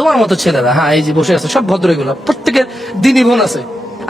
তোমার মতো ছেলেরা হ্যাঁ এই যে বসে আছে, সব ভদ্র এগুলো প্রত্যেকের দিনী বোন আছে।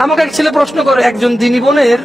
আমাকে এক ছেলে প্রশ্ন করে, একজন দিনী বোনের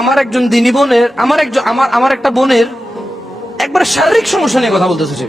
আমার একজন দিনী বোনের, আমার একজন, আমার আমার একটা বোনের, একবার শারীরিক সমস্যা নিয়ে কথা বলতেছে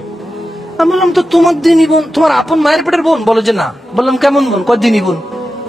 আমি বললাম, তো তোমার দিনী বোন, তোমার আপন মায়ের পেটের বোন? বলে যে না। বললাম, কেমন বোন? কয়, দিনী বোন।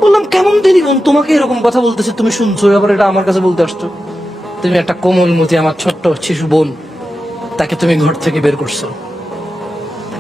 বললাম, কেমন দিনী বোন? তোমাকে এরকম কথা বলতেছে, তুমি শুনছো? এবার এটা আমার কাছে বলতে আসছো। তুমি একটা কোমলমতি আমার ছোট্ট শিশু বোন, তাকে তুমি ঘর থেকে বের করছ।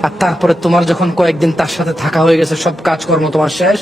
আর তারপরে তোমার যখন কয়েকদিন তার সাথে থাকা হয়ে গেছে, সব কাজকর্ম তোমার শেষ,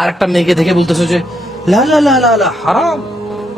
আর একটা মেয়েকে দেখে বলতেছো যে, লা লা লা লা হারাম।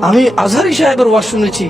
আমি আজহারি সাহেবের ওয়াজ শুনেছি,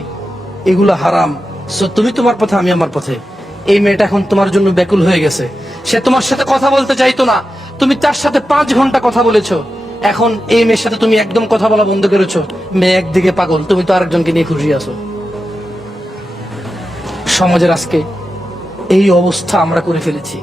এগুলো হারাম। তুমি তোমার পথে, আমি আমার পথে। এই মেয়েটা এখন তোমার জন্য ব্যাকুল হয়ে গেছে। সে তোমার সাথে কথা বলতে চাইতো না। তুমি তার সাথে পাঁচ ঘণ্টা কথা বলেছ। এখন এই মেয়ের সাথে তুমি একদম কথা বলা বন্ধ করেছ। মেয়ে একদিকে পাগল, তুমি তো আরেকজনকে নিয়ে খুশি আছো। সমাজের আজকে এই অবস্থা আমরা করে ফেলেছি।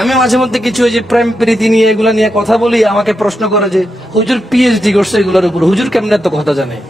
আমি মাঝে মধ্যে কিছু ওই যে প্রেম প্রীতি নিয়ে এগুলা নিয়ে কথা বলি, আমাকে প্রশ্ন করে যে, হুজুর পিএইচডি করছে এগুলোর উপর? হুজুর কেমনে এত কথা জানে?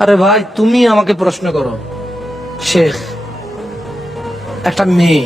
আরে ভাই, তুমি আমাকে প্রশ্ন করো। শেখ, একটা মেয়ে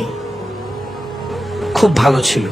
খুব ভালো ছিল,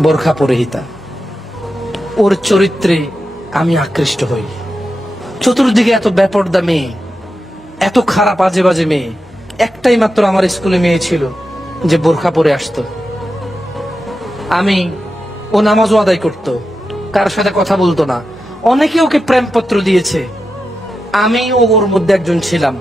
বোরখা পরিহিতা। ওর চরিত্রে আমি আকৃষ্ট হই। চতুর্দিকে এত ব্যাপারদা মেয়ে, এত খারাপ আজে বাজে মেয়ে। একটাই মাত্র আমার স্কুলে মেয়ে ছিল যে বোরখা পরে আসতো। আমি ও নামাজও আদায় করত, কারোর সাথে কথা বলতো না। অনেকে ওকে প্রেমপত্র দিয়েছে। আমি ওর মধ্যে একজন ছিলাম।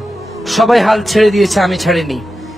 সবাই হাল ছেড়ে দিয়েছে, আমি ছাড়িনি।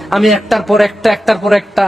আমি একটার পর একটা, একটার পর একটা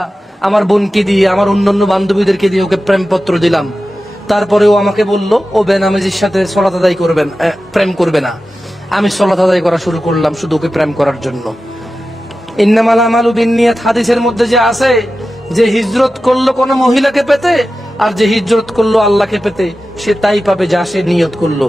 আমার বোনকে দিয়ে, আমার অন্যান্য বান্ধবীদেরকে দিয়ে ওকে প্রেমপত্র দিলাম। তারপরে ও আমাকে বলল, ও বেনামেজির সাথে সলাত আদায় করবেন প্রেম করবে না। আমি সলাত আদায় করা শুরু করলাম শুধু ওকে প্রেম করার জন্য। হাদিসের মধ্যে যে আছে যে হিজরত করল কোন মহিলাকে পেতে, আর যে হিজরত করল আল্লাহকে পেতে, সে তাই পাবে যা সে নিয়ত করল।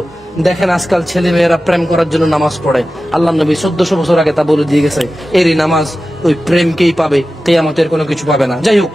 দেখেন আজকাল ছেলে মেয়েরা প্রেম করার জন্য নামাজ পড়ে। আল্লাহ নবী চোদ্দশো বছর আগে তা বলে দিয়ে গেছে, এরই নামাজ ওই প্রেমকেই পাবে, কেয়ামতের কোনো কিছু পাবে না। যাই হোক,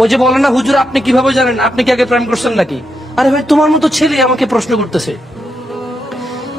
ওই যে বলে না, হুজুর, আপনি কীভাবে জানেন? আপনি কি আগে প্রেম করছেন নাকি? আরে ভাই, তোমার মতো ছেলে আমাকে প্রশ্ন করতেছে।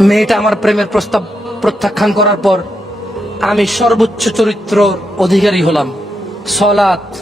মেয়েটা আমার প্রেমের প্রস্তাব প্রত্যাখ্যান করার পর আমি সর্বোচ্চ চরিত্র অধিকারী হলাম। সলাত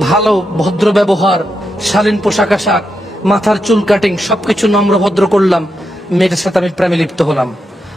ভালো, ভদ্র ব্যবহার, শালীন পোশাক আশাক, মাথার চুল কাটিং সবকিছু নম্র ভদ্র করলাম। মেয়েটার সাথে আমি প্রেমে লিপ্ত হলাম।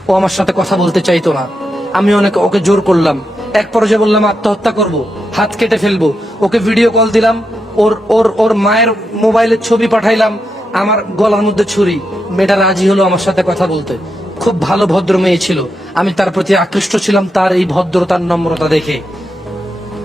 ও আমার সাথে কথা বলতে চাইতো না। আমি অনেক ওকে জোর করলাম। এক পর্যায়ে বললাম, আত্মহত্যা করব, হাত কেটে ফেলব। ওকে ভিডিও কল দিলাম। ওর ওর ওর মায়ের মোবাইলের ছবি পাঠাইলাম। আমার গলার মধ্যে ছুরি। মেয়েটা রাজি হলো আমার সাথে কথা বলতে। খুব ভালো ভদ্র মেয়ে ছিল। আমি তার প্রতি আকৃষ্ট ছিলাম, তার এই ভদ্রতার নম্রতা দেখে।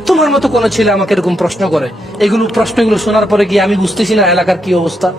তোমার মতো কোন ছেলে আমাকে এরকম প্রশ্ন করে। এগুলো প্রশ্নগুলো শোনার পরে কি আমি বুঝতেছি না এলাকার কি অবস্থা।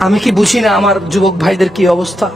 আমি কি বুঝি না আমার যুবক ভাইদের কি অবস্থা।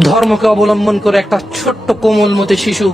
ধর্মকে অবলম্বন করে একটা ছোট্ট কোমলমতি শিশু,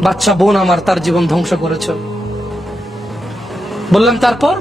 বাচ্চা, বোন আমার তার জীবন ধ্বংস করেছে। বললাম, তারপর?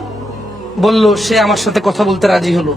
বলল, সে আমার সাথে কথা বলতে রাজি হলো।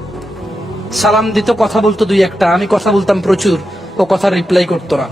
সালাম দিত, কথা বলতো দুই একটা। আমি কথা বলতাম প্রচুর, ও কথা রিপ্লাই করতো না।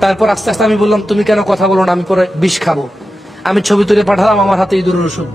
তারপর আস্তে আস্তে আমি বললাম, তুমি কেন কথা বলো না? আমি পরে বিষ খাব। আমি ছবি তুলে পাঠালাম আমার হাতে ইঁদুরের ওষুধ।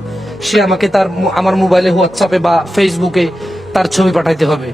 সে আমাকে তার আমার মোবাইলে হোয়াটসঅ্যাপে বা ফেসবুকে তার ছবি পাঠাইতে হবে।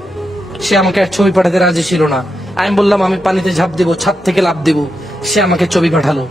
সে আমাকে এক ছবি পাঠাতে রাজি ছিল না। আমি বললাম, আমি পানিতে ঝাঁপ দেবো, ছাদ থেকে লাভ দেবো। সে আমাকে ছবি পাঠালো।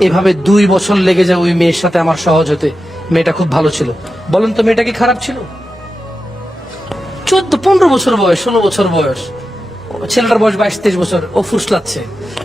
এভাবে দুই বছর লেগে যায় ওই মেয়ের সাথে আমার সহজ হতে। মেয়েটা খুব ভালো ছিল। বলেন তো, মেয়েটা কি খারাপ ছিল? চোদ্দ, পনেরো বছর বয়স, ষোলো বছর বয়স। ছেলেটার বয়স বাইশ, তেইশ বছর। ও ফুসলাচ্ছে।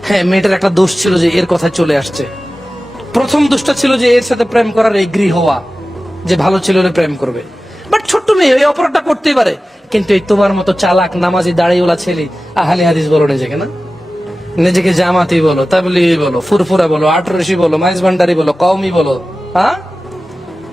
হ্যাঁ মেয়েটার একটা দোষ ছিল যে এর কথা চলে আসছে। প্রথম দোষটা ছিল যে এর সাথে প্রেম করার এগ্রি হওয়া, যে ভালো ছিল প্রেম করবে। বাট ছোট্ট মেয়ে, এই অপরাধটা করতেই পারে। কিন্তু এই তোমার মতো চালাক, নামাজি দাঁড়িয়েওলা ছেলে, আহালি হাদিস বলো নিজেকে, না? নিজেকে জামাতি বলো, তাবলিগি বলো, ফুরফুরা বলো আটরসি বলো, মাইজ ভান্ডারি বলো, কওমি বলো হ্যাঁ?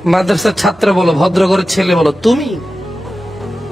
মাদ্রাসার ছাত্র বলো ভদ্র ঘরের ছেলে বলো, তুমি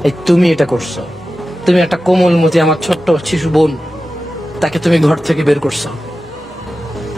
এই তুমি এটা করছ। তুমি একটা কোমলমতি আমার ছোট্ট শিশু বোন, তাকে তুমি ঘর থেকে বের করছ।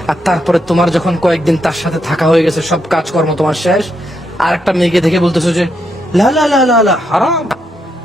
আর তারপরে তোমার যখন কয়েকদিন তার সাথে থাকা হয়ে গেছে, সব কাজকর্ম তোমার শেষ আর একটা মেয়েকে দেখে বলতেছো যে, লা লা লা লা লা, হারাম।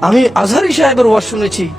আমি আজহারি সাহেবের ওয়াজ শুনেছি,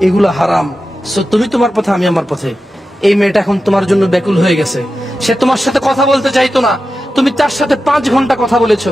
এগুলো হারাম। সো তুমি তোমার পথে, আমি আমার পথে। এই মেয়েটা এখন তোমার জন্য ব্যাকুল হয়ে গেছে। সে তোমার সাথে কথা বলতে চাইতো না। তুমি তার সাথে পাঁচ ঘণ্টা কথা বলেছ।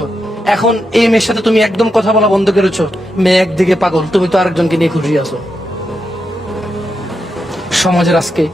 এখন এই মেয়ের সাথে তুমি একদম কথা বলা বন্ধ করেছ। মেয়ে একদিকে পাগল, তুমি তো আরেকজনকে নিয়ে খুশি আছো। সমাজের আজকে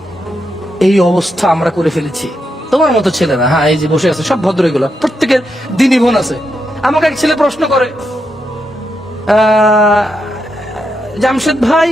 এই অবস্থা আমরা করে ফেলেছি। তোমার মতো ছেলে না হ্যাঁ এই যে বসে আছে, সব ভদ্র এগুলো প্রত্যেকের দিনই বোন আছে। আমাকে এক ছেলে প্রশ্ন করে জামশেদ ভাই,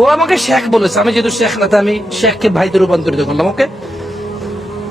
ও আমাকে শেখ বলেছে, আমি যেহেতু শেখ না আমি শেখকে ভাইতে রূপান্তরিত করলাম, ওকে?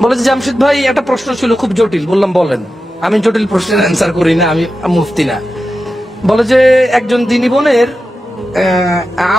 বলেছে জামশেদ ভাই, একটা প্রশ্ন ছিল খুব জটিল, বললাম, বলেন। আমি জটিল প্রশ্নের অ্যান্সার করি না, আমি মুফতি না। বলে যে, একজন দিনী বোনের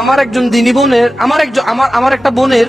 আমার একজন দিনী বোনের, আমার একজন আমার আমার একটা বোনের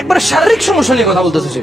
একবার শারীরিক সমস্যা নিয়ে কথা বলতেছে সে।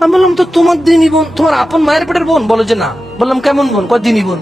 আমি বললাম, তো তোমার দিনী বোন, তোমার আপন মায়ের পেটের বোন? বলে যে, না। বললাম, কেমন বোন? কয়, দিনী বোন।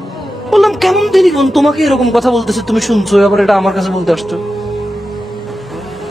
বললাম, কেমন দিনী বোন? তোমাকে এরকম কথা বলতেছে, তুমি শুনছো? আবার এটা আমার কাছে বলতে আসছো?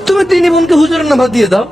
তুমি দিনী বোনকে হুজুরের নাম্বার দিয়ে দাও।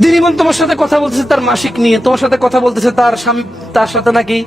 দিনী বোন তোমার সাথে কথা বলতেছে তার মাসিক নিয়ে, তোমার সাথে কথা বলতেছে তার স্বামী, তার সাথে নাকি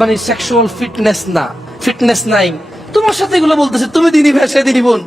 মানে সেক্সুয়াল ফিটনেস না ফিটনেস নাই। তোমার সাথে এগুলো বলতেছে, তুমি দিনী ভাই সে দিনী বোন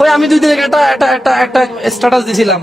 ওই আমি দুই দিন একটা একটা একটা একটা স্ট্যাটাস দিছিলাম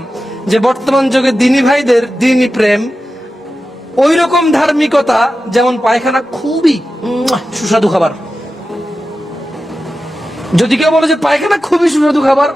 যে বর্তমান যুগে দিনী ভাইদের দিনী প্রেম ওই রকম ধার্মিকতা, যেমন পায়খানা খুবই সুস্বাদু খাবার। যদি কেউ বলে যে পায়খানা খুবই সুস্বাদু খাবার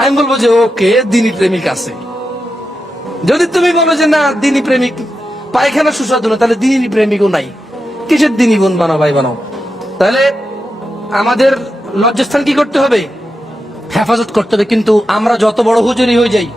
আমি বলব যে ওকে দিনী প্রেমিক আছে। যদি তুমি বলো যে না, দিনী প্রেমিক, পায়খানা সুস্বাদু না, তাহলে দিনী প্রেমিকও নাই। কিসের দিনী বোন বানাও ভাই বানাও? তাহলে আমাদের লজ্জাস্থান কি করতে হবে? হেফাজত করতে হবে, কিন্তু আমরা যত বড় হুজুরি হয়ে যাই,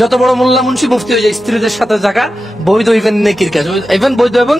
যত বড় মোল্লা মুন্সি মুফতি হয়ে যাই, স্ত্রীদের সাথে জায়গা বৈধ ইভেন নেকির কাজ। ইভেন বৈধ এবং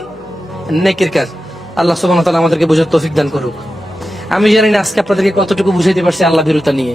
নেকির কাজ। আল্লাহ তাআলা আমাদেরকে বোঝার তৌফিক দান করুক। আমি জানি না আজকে আপনাদেরকে কতটুকু বুঝাইতে পারছি আল্লাহ বিরুতা নিয়ে।